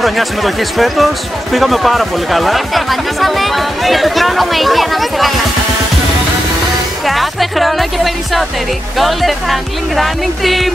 χρονιά συμμετοχής φέτος. Πήγαμε πάρα πολύ καλά. Τερματίσαμε και του χρόνου με υγεία να είμαστε καλά. Κάθε χρόνο και περισσότεροι. Golden Handling Running Team.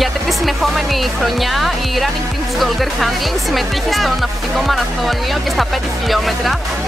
Για τρίτη συνεχόμενη χρονιά η running team της Golden Handling συμμετείχε στο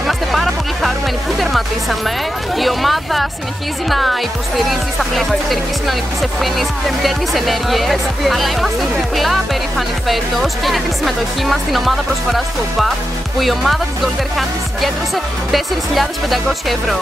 Είμαστε πάρα πολύ χαρούμενοι που τερματίσαμε. Η ομάδα συνεχίζει να υποστηρίζει στα πλαίσια της εταιρικής κοινωνικής ευθύνης τέτοιες ενέργειες. Αλλά είμαστε διπλά περήφανοι φέτος και για την συμμετοχή μας στην ομάδα προσφοράς του ΟΠΑΠ που η ομάδα της Golden Handling συγκέντρωσε 4.500 ευρώ.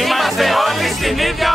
Είμαστε όλοι στην ίδια